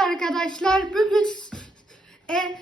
arkadaşlar. Bugün e,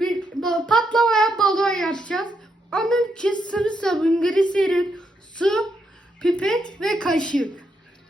bir patlamayan balon yapacağız. Onun için sıvı sabun, gliserin, su, pipet ve kaşık.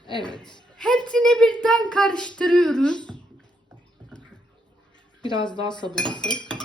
Evet. Hepsini birden karıştırıyoruz. Biraz daha sabun sık.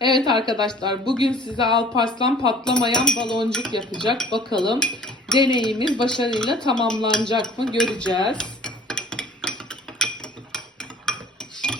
Evet arkadaşlar bugün size Alparslan patlamayan baloncuk yapacak. Bakalım deneyimiz başarıyla tamamlanacak mı göreceğiz.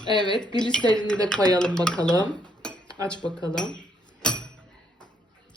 Evet gliserini de koyalım bakalım. Aç bakalım.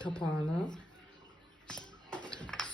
Kapağını.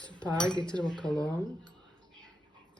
Süper getir bakalım.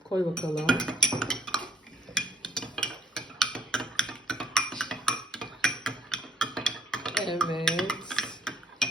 Koy bakalım. Evet.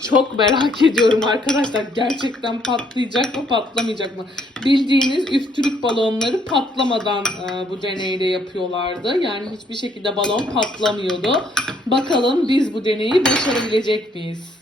Çok merak ediyorum arkadaşlar. Gerçekten patlayacak mı patlamayacak mı? Bildiğiniz üstürük balonları patlamadan e, bu deneyde yapıyorlardı. Yani hiçbir şekilde balon patlamıyordu. Bakalım biz bu deneyi başarabilecek miyiz?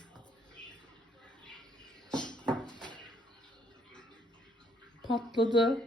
Patladı.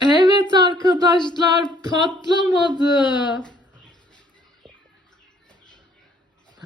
Evet arkadaşlar patlamadı.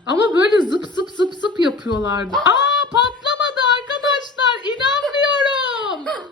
Ama böyle zıp zıp zıp zıp yapıyorlardı. Aa patlamadı arkadaşlar inanmıyorum.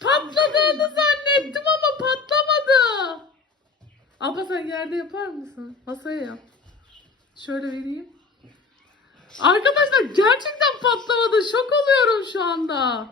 Patladığını zannettim ama patlamadı. Abla sen yerde yapar mısın? Masaya yap. Şöyle vereyim. Arkadaşlar gerçekten patlamadı. Şok oluyorum şu anda.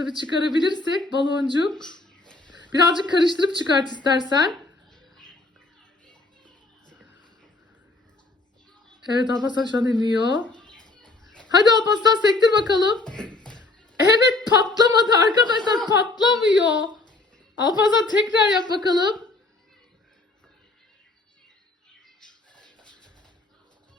Tabii çıkarabilirsek baloncuk. Birazcık karıştırıp çıkart istersen. Evet Alparslan şu an iniyor. Hadi Alparslan sektir bakalım. Evet patlamadı arkadaşlar patlamıyor. Alparslan tekrar yap bakalım.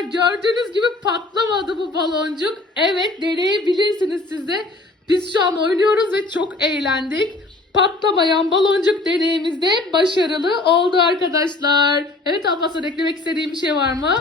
Arkadaşlar gördüğünüz gibi patlamadı bu baloncuk. Evet deneyebilirsiniz siz de. Biz şu an oynuyoruz ve çok eğlendik. Patlamayan baloncuk deneyimizde başarılı oldu arkadaşlar. Evet Alparslan eklemek istediğim bir şey var mı?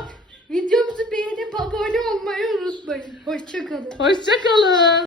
Videomuzu beğenip abone olmayı unutmayın. Hoşçakalın. Hoşçakalın.